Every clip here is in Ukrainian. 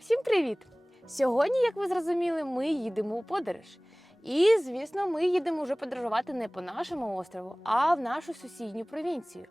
Всім привіт! Сьогодні, як ви зрозуміли, ми їдемо у подорож. І, звісно, ми їдемо вже подорожувати не по нашому острову, а в нашу сусідню провінцію.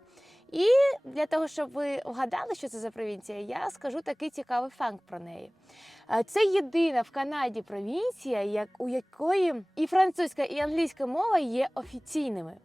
І для того, щоб ви вгадали, що це за провінція, я скажу такий цікавий факт про неї. Е, Це єдина в Канаді провінція, як, у якої і французька, і англійська мова є офіційними.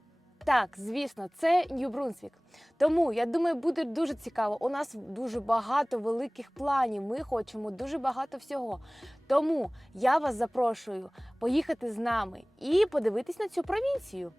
Так, звісно, це Нью-Брунсвік. Тому я думаю, буде дуже цікаво. У нас дуже багато великих планів. Ми хочемо дуже багато всього. Тому я вас запрошую поїхати з нами і подивитись на цю провінцію.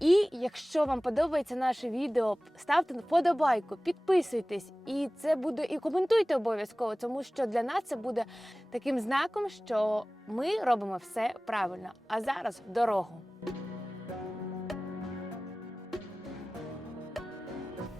І якщо вам подобається наше відео, ставте вподобайку, підписуйтесь, і це буде і коментуйте обов'язково, тому що для нас це буде таким знаком, що ми робимо все правильно. А зараз в дорогу.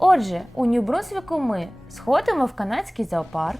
Отже, у Нью-Брунсвіку ми сходимо в канадський зоопарк,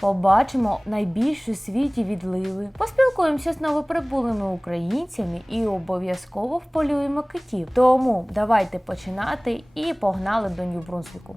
побачимо найбільші у світі відливи, поспілкуємося з новоприбулими українцями і обов'язково вполюємо китів. Тому давайте починати і погнали до Нью-Брунсвіку.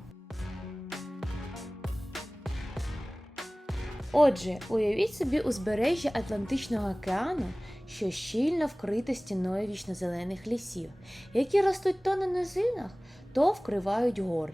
Отже, уявіть собі узбережжя Атлантичного океану, що щільно вкрите стіною вічнозелених лісів, які ростуть то на низинах, то вкривають гори.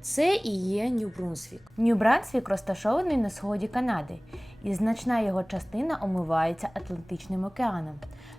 Це і є Нью-Брунсвік. Нью-Брансвік розташований на сході Канади, і значна його частина омивається Атлантичним океаном.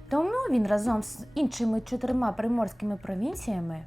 Тому він разом з іншими чотирма приморськими провінціями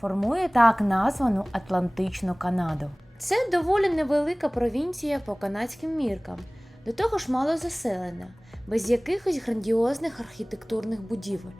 формує так названу Атлантичну Канаду. Це доволі невелика провінція по канадським міркам, до того ж мало заселена, без якихось грандіозних архітектурних будівель,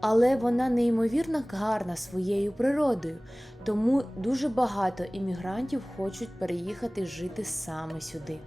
але вона неймовірно гарна своєю природою, тому дуже багато іммігрантів хочуть переїхати жити саме сюди.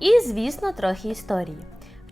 І, звісно, трохи історії.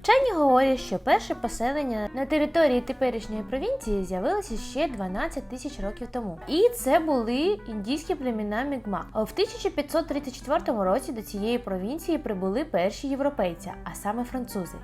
Вчені говорять, що перше поселення на території теперішньої провінції з'явилося ще 12 тисяч років тому. І це були індійські племена Мігма. В 1534 році до цієї провінції прибули перші європейці, а саме французи.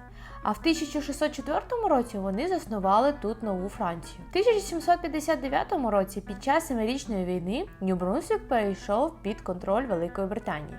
А в 1604 році вони заснували тут нову Францію. В 1759 році під час Семирічної війни Нью-Брунсвік перейшов під контроль Великої Британії.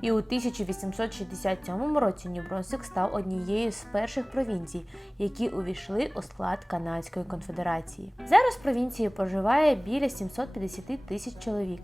І у 1867 році Нью-Брунсвік став однією з перших провінцій, які увійшли у склад Канадської конфедерації. Зараз провінції проживає біля 750 тисяч чоловік.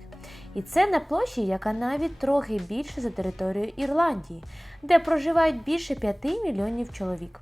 І це на площі, яка навіть трохи більше за територією Ірландії, де проживають більше 5 мільйонів чоловік.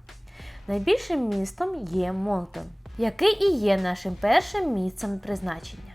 Найбільшим містом є Монктон, який і є нашим першим місцем призначення.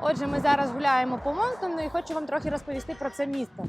Отже, ми зараз гуляємо по Монктону і хочу вам трохи розповісти про це місто.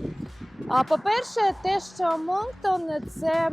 А по-перше, те, що Монктон це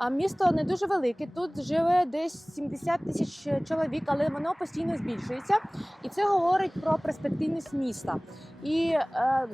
а, місто не дуже велике. Тут живе десь 70 тисяч чоловік, але воно постійно збільшується. І це говорить про перспективність міста. І е,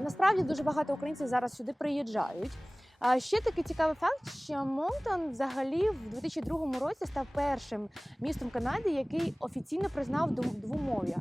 насправді дуже багато українців зараз сюди приїжджають. А ще такий цікавий факт, що Монктон взагалі в 2002 році став першим містом Канади, який офіційно признав двомов'я.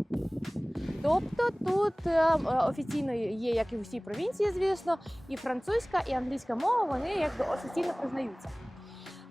Тобто тут е, офіційно є, як і в усій провінції, звісно, і французька, і англійська мова вони якби офіційно признаються.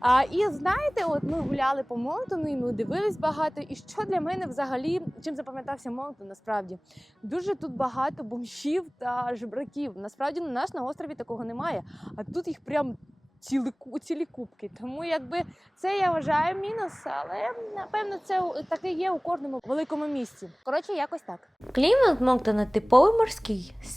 А, і знаєте, от ми гуляли по Монктону, і ми дивились багато. І що для мене взагалі чим запам'ятався Монктон, насправді дуже тут багато бомжів та жебраків. Насправді на нас на острові такого немає, а тут їх прям цілі, ку- цілі кубки. Тому якби це я вважаю мінус, але напевно це таке є у кожному великому місці. Коротше, якось так. Клімат Монктона типовий морський з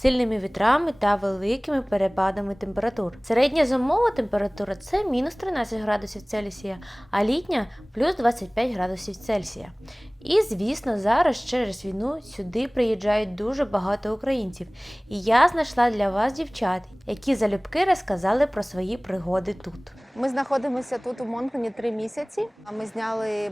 сильними вітрами та великими перепадами температур. Середня зимова температура це мінус 13 градусів Цельсія, а літня плюс 25 градусів Цельсія. І, звісно, зараз через війну сюди приїжджають дуже багато українців. І я знайшла для вас дівчат, які залюбки розказали про свої пригоди тут. Ми знаходимося тут у Монктоні три місяці. Ми зняли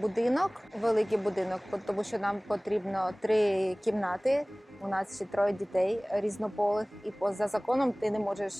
будинок, великий будинок, тому що нам потрібно три кімнати. У нас ще троє дітей різнополих, і поза законом ти не можеш.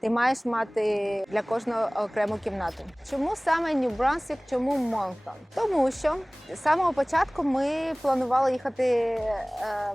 Ти маєш мати для кожного окрему кімнату. Чому саме Нью-Брансвік, чому Монктон? Тому що з самого початку ми планували їхати е,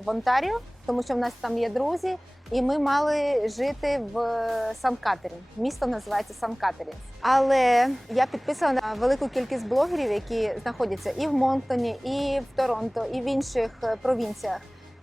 в Онтаріо, тому що в нас там є друзі, і ми мали жити в Сан-Катерін. Місто називається Сан-Катерін. Але я підписана на велику кількість блогерів, які знаходяться і в Монктоні, і в Торонто, і в інших е, провінціях.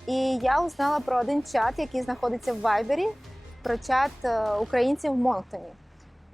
І я узнала про один чат, який знаходиться в Вайбері, про чат е, українців в Монктоні.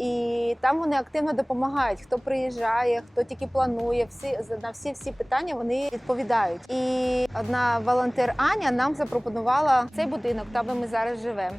І там вони активно допомагають. Хто приїжджає, хто тільки планує, всі на всі всі питання вони відповідають. І одна волонтер Аня нам запропонувала цей будинок, там де ми зараз живемо.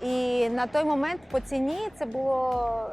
І на той момент по ціні це було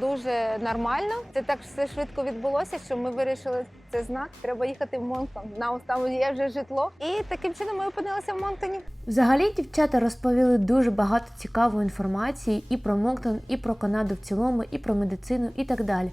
дуже нормально. Це так все швидко відбулося, що ми вирішили це знак. Треба їхати в Монктон. Нам там є вже житло. І таким чином ми опинилися в Монктоні. Взагалі, дівчата розповіли дуже багато цікавої інформації і про Монктон, і про Канаду в цілому, і про медицину, і так далі.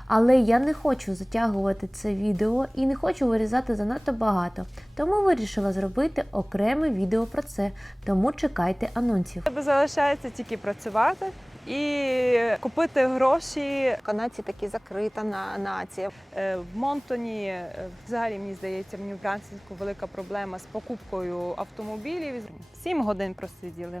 Але я не хочу затягувати це відео і не хочу вирізати занадто багато. Тому вирішила зробити окреме відео про це. Тому чекайте анонсів. Тебе залишається тільки працювати і купити гроші Канадці такі закрита на нація. Е, в Монтоні. е, Взагалі мені здається, в Нью-Брансвіку велика проблема з покупкою автомобілів. Сім годин просиділи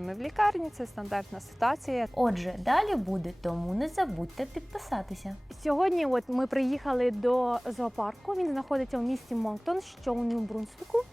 ми в лікарні. Це стандартна ситуація. Отже, далі буде, тому не забудьте підписатися. Сьогодні от ми приїхали до зоопарку. Він знаходиться в місті Монктон, що у Нью-Брунсвіку.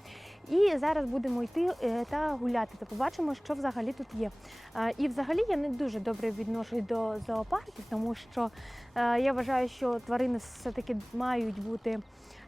І зараз будемо йти е, та гуляти, та побачимо, що взагалі тут є. Е, І взагалі я не дуже добре відношусь до зоопарків, тому що е, я вважаю, що тварини все-таки мають бути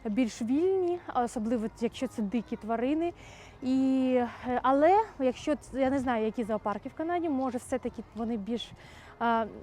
більш вільні, особливо якщо це дикі тварини. І, але якщо я не знаю, які зоопарки в Канаді, може все-таки вони більш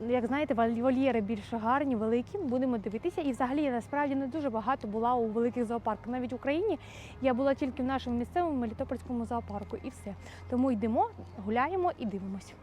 як знаєте, вольєри більш гарні, великі. Будемо дивитися. І взагалі я насправді не дуже багато була у великих зоопарках. Навіть в Україні я була тільки в нашому місцевому Мелітопольському зоопарку, і все. Тому йдемо, гуляємо і дивимося.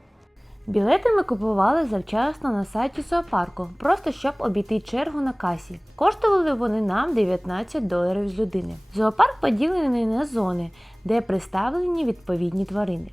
Білети ми купували завчасно на сайті зоопарку, просто щоб обійти чергу на касі. Коштували вони нам 19 доларів з людини. Зоопарк поділений на зони, де представлені відповідні тварини.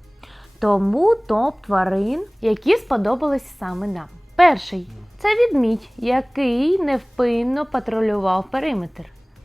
Тому топ тварин, які сподобались саме нам. Перший це відмідь, який невпинно патрулював периметр.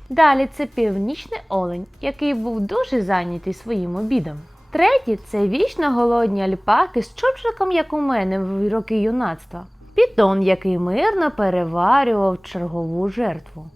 Далі це північний олень, який був дуже зайнятий своїм обідом. Третє це вічно голодні альпаки з чубчиком, як у мене в роки юнацтва. Пітон, який мирно переварював чергову жертву.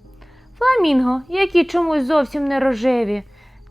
Фламінго, які чомусь зовсім не рожеві,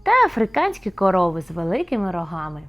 та африканські корови з великими рогами.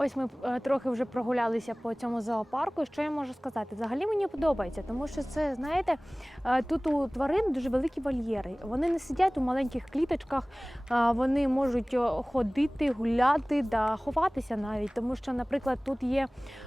Ось ми е, трохи вже прогулялися по цьому зоопарку. Що я можу сказати? Взагалі мені подобається, тому що це, знаєте, е, тут у тварин дуже великі вольєри. Вони не сидять у маленьких кліточках, е, вони можуть ходити, гуляти да ховатися навіть. Тому що, наприклад, тут є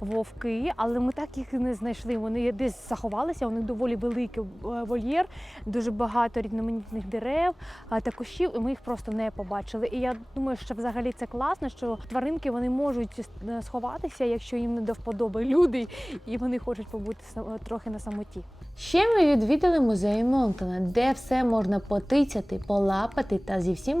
вовки, але ми так їх не знайшли. Вони десь заховалися. У них доволі великий вольєр, дуже багато різноманітних дерев та кущів, і ми їх просто не побачили. І я думаю, що взагалі це класно, що тваринки вони можуть е, сховатися, якщо їм не до вподоби люди, і вони хочуть побути трохи на самоті. Ще ми відвідали музей Монктона, де все можна потицяти, полапати та зі всім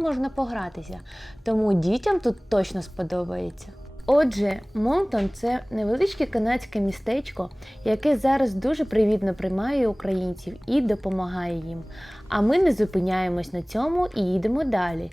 можна погратися. Тому дітям тут точно сподобається. Отже, Монктон це невеличке канадське містечко, яке зараз дуже привітно приймає українців і допомагає їм. А ми не зупиняємось на цьому і їдемо далі.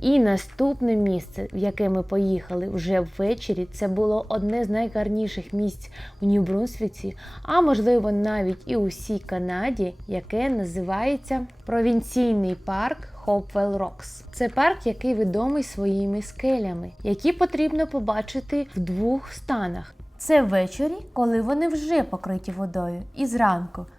І наступне місце, в яке ми поїхали вже ввечері, це було одне з найгарніших місць у Нью-Брунсвіці, а можливо навіть і у всій Канаді, яке називається провінційний парк Hopewell Rocks. Це парк, який відомий своїми скелями, які потрібно побачити в двох станах. Це ввечері, коли вони вже покриті водою, і зранку,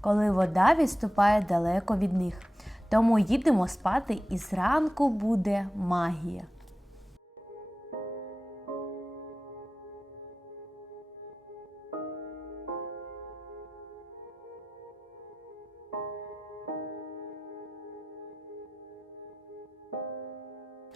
коли вода відступає далеко від них. Тому їдемо спати, і зранку буде магія.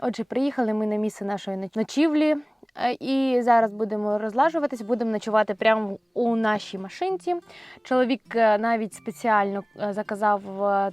Отже, приїхали ми на місце нашої ноч- ночівлі. Е, І зараз будемо розлажуватись, будемо ночувати прямо у нашій машинці. Чоловік е, навіть спеціально е, заказав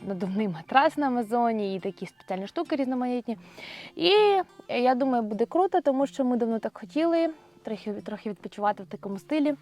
надувний матрас на Амазоні і такі спеціальні штуки різноманітні. І я думаю, буде круто, тому що ми давно так хотіли трохи, трохи відпочивати в такому стилі.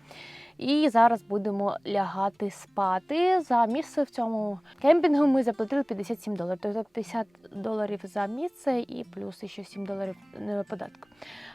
І зараз будемо лягати спати. За місце в цьому кемпінгу ми заплатили 57 доларів. Тобто 50 доларів за місце і плюс ще 7 доларів е, податку.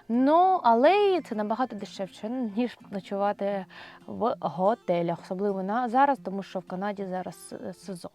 Ну, але це набагато дешевше, ніж ночувати в готелях, особливо на зараз, тому що в Канаді зараз е, сезон.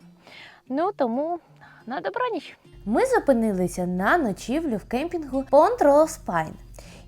Ну тому на добраніч. Ми зупинилися на ночівлю в кемпінгу Rose Pine.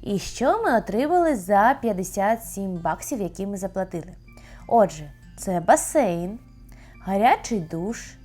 І що ми отримали за 57 баксів, які ми заплатили? Отже, це басейн, гарячий душ,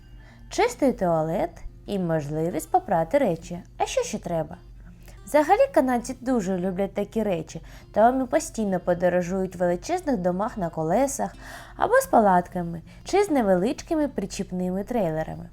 чистий туалет і можливість попрати речі. А що ще треба? Взагалі канадці дуже люблять такі речі, тому постійно подорожують в величезних домах на колесах або з палатками чи з невеличкими причіпними трейлерами.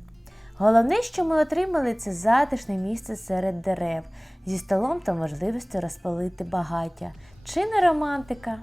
Головне, що ми отримали, це затишне місце серед дерев зі столом та можливістю розпалити багаття. Чи не романтика?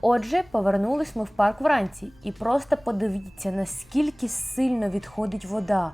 Отже, повернулись ми в парк вранці і просто подивіться, наскільки сильно відходить вода,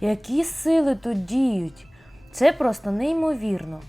які сили тут діють. Це просто неймовірно.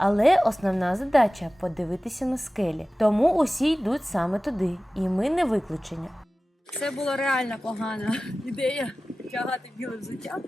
Але основна задача подивитися на скелі. Тому усі йдуть саме туди, і ми не виключення. Це була реально погана ідея тягати біле взуття.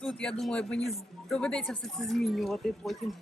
Тут я думаю, мені доведеться все це змінювати потім.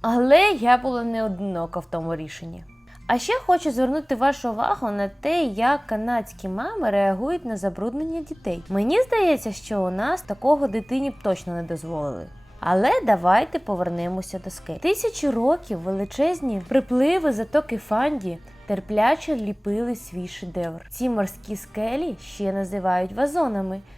Але я була не одинока в тому рішенні. А ще хочу звернути вашу увагу на те, як канадські мами реагують на забруднення дітей. Мені здається, що у нас такого дитині б точно не дозволили. Але давайте повернемося до скель. Тисячі років величезні припливи затоки Фанді терпляче ліпили свій шедевр. Ці морські скелі ще називають вазонами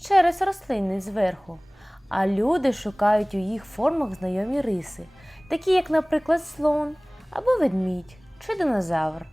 через рослинність зверху. А люди шукають у їх формах знайомі риси, такі як, наприклад, слон або ведмідь чи динозавр.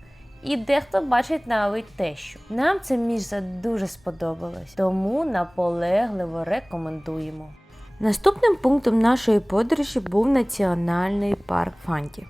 І дехто бачить навіть тещу. Нам це місце дуже сподобалось, тому наполегливо рекомендуємо. Наступним пунктом нашої подорожі був Національний парк Фанті.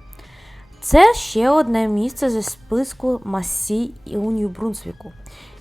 Це ще одне місце зі списку Массі і у Нью-Брунсвіку.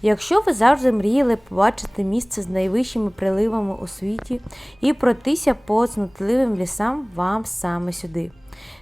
Якщо ви завжди мріяли побачити місце з найвищими приливами у світі і пройтися по цнотливим лісам, вам саме сюди.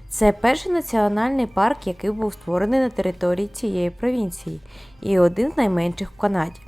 Це перший національний парк, який був створений на території цієї провінції, і один з найменших в Канаді.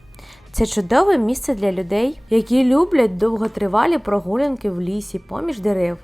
Це чудове місце для людей, які люблять довготривалі прогулянки в лісі поміж дерев,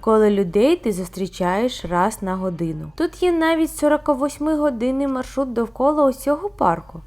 коли людей ти зустрічаєш раз на годину. Тут є навіть 48-годинний маршрут довкола усього парку.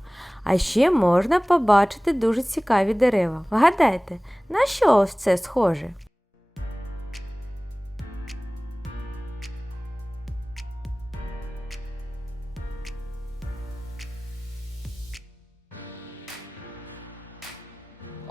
А ще можна побачити дуже цікаві дерева. Вгадайте, на що ось це схоже?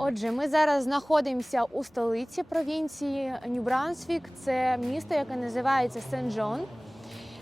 Отже, ми зараз знаходимося у столиці провінції Нью-Брансвік. Це місто, яке називається Сен-Джон.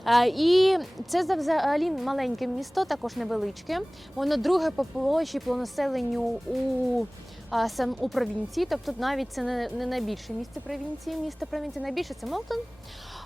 Е, І це за- взагалі маленьке місто, також невеличке. Воно друге по площі по населенню у, сам, у провінції. Тобто навіть це не, найбільше місце провінції. Місто провінції найбільше це Мелтон.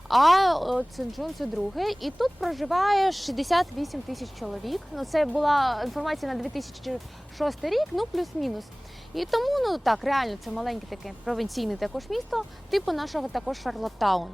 А Сен-Джон це друге. І тут проживає 68 тисяч чоловік. Ну це була інформація на 2006 рік, ну плюс-мінус. І тому ну так, реально це маленьке таке провінційне також місто, типу нашого також Шарлоттауну.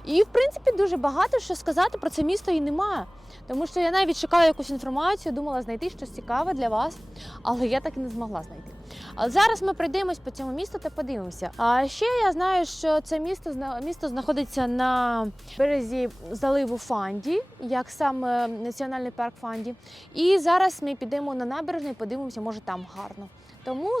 І в принципі дуже багато що сказати про це місто і немає. Тому що я навіть шукала якусь інформацію, думала знайти щось цікаве для вас, але я так і не змогла знайти. Але зараз ми пройдемось по цьому місту та подивимося. А ще я знаю, що це місто місто знаходиться на березі заливу Фанді, як саме національний парк Фанді. І зараз ми підемо на набережну і подивимося, може там гарно. Тому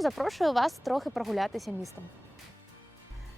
запрошую вас трохи прогулятися містом.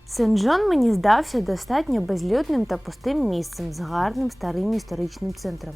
Сен-Джон мені здався достатньо безлюдним та пустим місцем з гарним старим історичним центром.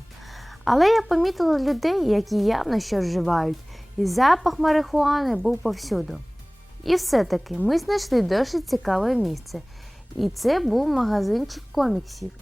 Але я помітила людей, які явно щось вживають, і запах марихуани був повсюду. І все-таки ми знайшли досить цікаве місце. І це був магазинчик коміксів.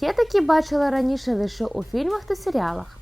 Я такі бачила раніше лише у фільмах та серіалах.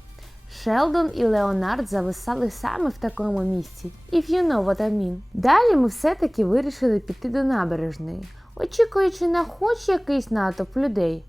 Шелдон і Леонард зависали саме в такому місці, if you know what I mean. Далі ми все-таки вирішили піти до набережної, очікуючи на хоч якийсь натовп людей.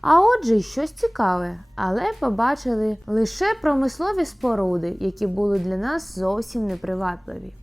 А отже, щось цікаве, але побачили лише промислові споруди, які були для нас зовсім непривабливі.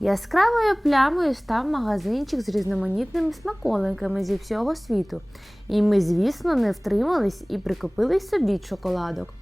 Яскравою плямою став магазинчик з різноманітними смаколиками зі всього світу, і ми, звісно, не втримались і прикупили собі шоколадок.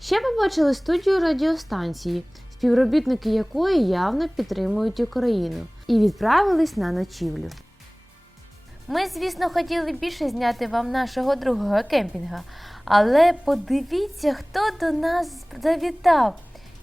Ще побачили студію радіостанції, співробітники якої явно підтримують Україну, і відправились на ночівлю. Ми, звісно, хотіли більше зняти вам нашого другого кемпінга, але подивіться, хто до нас завітав.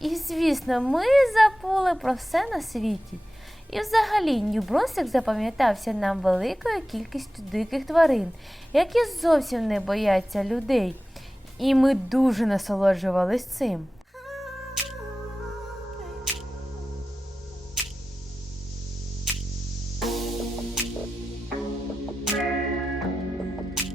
І, звісно, ми забули про все на світі. І взагалі Нью-Брунсвік запам'ятався нам великою кількістю диких тварин, які зовсім не бояться людей. І ми дуже насолоджувались цим.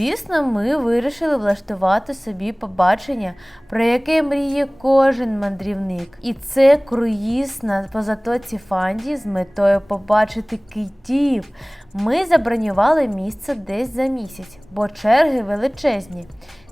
Звісно, ми вирішили влаштувати собі побачення, про яке мріє кожен мандрівник. І це круїз на по затоці Фанді з метою побачити китів. Ми забронювали місце десь за місяць, бо черги величезні.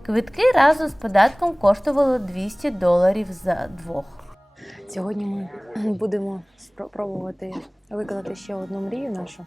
Квитки разом з податком коштували 200 доларів за двох. Сьогодні ми будемо спробувати виконати ще одну мрію нашу.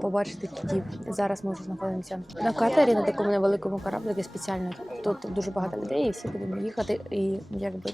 Побачити китів. Зараз ми вже знаходимося на катері на такому невеликому кораблику спеціально. Тут дуже багато людей, і всі будемо їхати і якби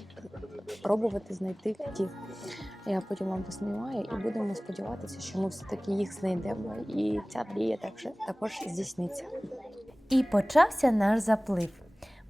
пробувати знайти китів. Я потім вам поснімаю і будемо сподіватися, що ми все-таки їх знайдемо. І ця мрія також, також здійсниться. І почався наш заплив.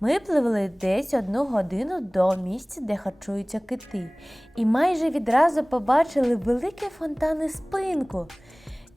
Ми пливли десь одну годину до місця, де харчуються кити, і майже відразу побачили великі фонтани спинку.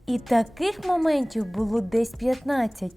І таких моментів було десь 15.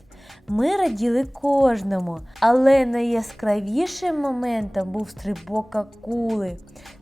Ми раділи кожному, але найяскравішим моментом був стрибок акули.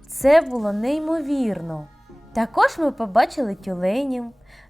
Це було неймовірно. Також ми побачили тюленів.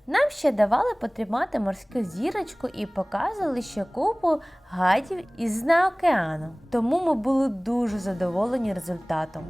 Нам ще давали потримати морську зірочку і показували ще купу гадів із дна океану. Тому ми були дуже задоволені результатом.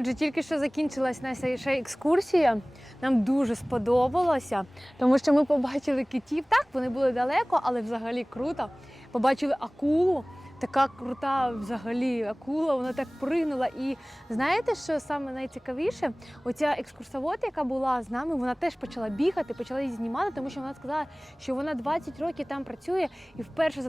Отже, тільки що закінчилась наша екскурсія. Нам дуже сподобалося, тому що ми побачили китів. Так, вони були далеко, але взагалі круто. Побачили акулу. Така крута взагалі акула, вона так пригнула. І знаєте, що саме найцікавіше? Оця екскурсовод, яка була з нами, вона теж почала бігати, почала її знімати, тому що вона сказала, що вона 20 років там працює, і вперше за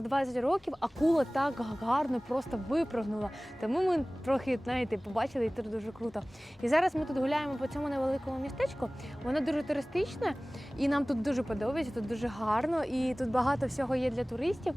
20 років акула так гарно просто випрыгнула. Тому ми трохи, знаєте, побачили, і це дуже круто. І зараз ми тут гуляємо по цьому невеликому містечку. Воно дуже туристичне, і нам тут дуже подобається, тут дуже гарно, і тут багато всього є для туристів.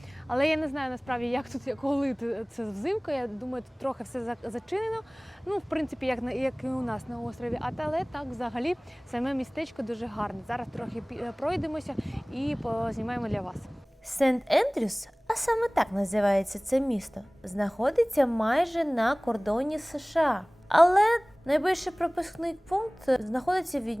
Але я не знаю насправді, як тут коли це взимку. Я думаю, тут трохи все за- зачинено. Ну, в принципі, як на як і у нас на острові. А але так взагалі саме містечко дуже гарне. Зараз трохи пі- пройдемося і познімаємо для вас. Сент Ендрюс, а саме так називається це місто, знаходиться майже на кордоні США. Але найближчий пропускний пункт знаходиться від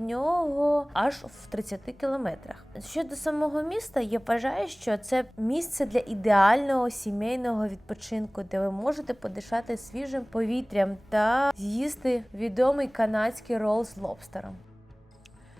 нього аж в 30 кілометрах. Щодо самого міста, я вважаю, що це місце для ідеального сімейного відпочинку, де ви можете подишати свіжим повітрям та з'їсти відомий канадський рол з лобстером.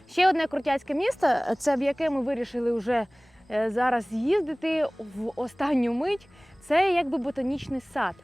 Ще одне крутяцьке місто, це в яке ми вирішили вже е, зараз їздити в останню мить. Це якби ботанічний сад.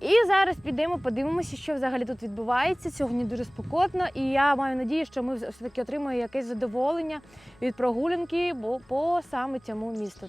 І зараз підемо, подивимося, що взагалі тут відбувається. Сьогодні дуже спекотно, і я маю надію, що ми все-таки отримаємо якесь задоволення від прогулянки бо- по саме цьому місту.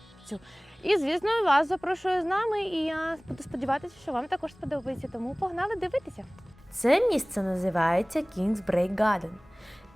І, звісно, вас запрошую з нами, і я буду сподіватися, що вам також сподобається. Тому погнали дивитися. Це місце називається Kings Break Garden.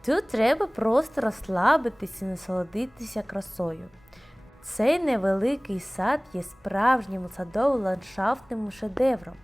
Тут треба просто розслабитися і насолодитися красою. Цей невеликий сад є справжнім садово-ландшафтним шедевром.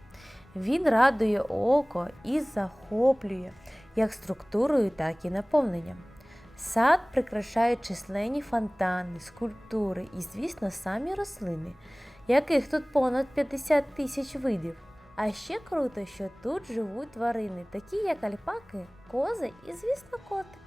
Він радує око і захоплює як структурою, так і наповненням. Сад прикрашає численні фонтани, скульптури і, звісно, самі рослини, яких тут понад 50 тисяч видів. А ще круто, що тут живуть тварини, такі як альпаки, кози і, звісно, котик.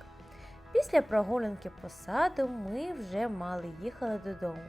Після прогулянки по саду ми вже мали їхали додому.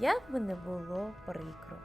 Як би не було прикро.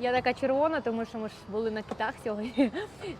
Я така червона, тому що ми ж були на китах сьогодні.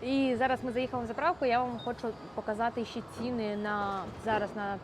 І зараз ми заїхали в заправку. Я вам хочу показати ще ціни на зараз на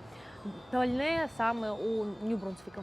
пальне саме у Нью-Брунсвіку.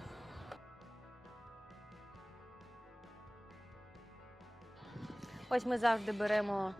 Ось ми завжди беремо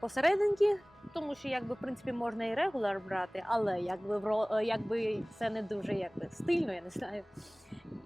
посерединки, тому що якби в принципі можна і регуляр брати, але якби е, якби це не дуже якби стильно, я не знаю.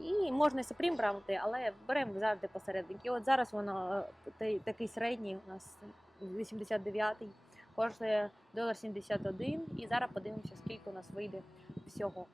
І можна Supreme брати, але беремо завжди посередники. От зараз воно е, такий середній у нас 89-й, коштує долар 71. І зараз подивимося, скільки у нас вийде всього.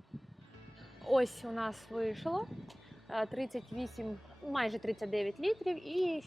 Ось у нас вийшло е, 38, майже 39 літрів і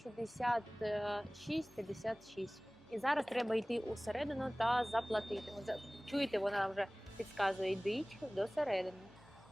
66-56. І зараз треба йти усередину та заплатити. Чуєте, вона вже підказує йдіть до середини.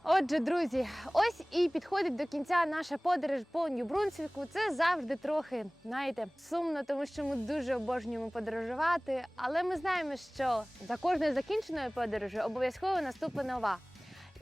Отже, друзі, ось і підходить до кінця наша подорож по Нью-Брунсвіку. Це завжди трохи, знаєте, сумно, тому що ми дуже обожнюємо подорожувати. Але ми знаємо, що за кожною закінченою подорожю обов'язково наступить нова.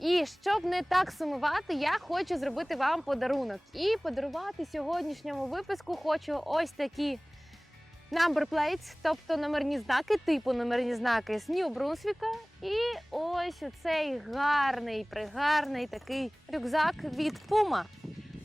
І щоб не так сумувати, я хочу зробити вам подарунок. І подарувати сьогоднішньому випуску хочу ось такі number plates, тобто номерні знаки, типу номерні знаки з Нью-Брунсвіка. І ось оцей гарний, пригарний такий рюкзак від Puma.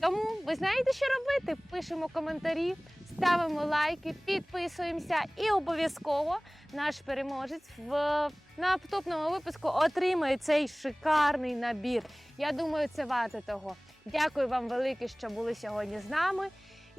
Тому ви знаєте, що робити? Пишемо коментарі, ставимо лайки, підписуємося і обов'язково наш переможець в наступному випуску отримає цей шикарний набір. Я думаю, це варто того. Дякую вам велике, що були сьогодні з нами.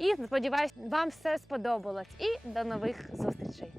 І сподіваюся, вам все сподобалось. І до нових зустрічей.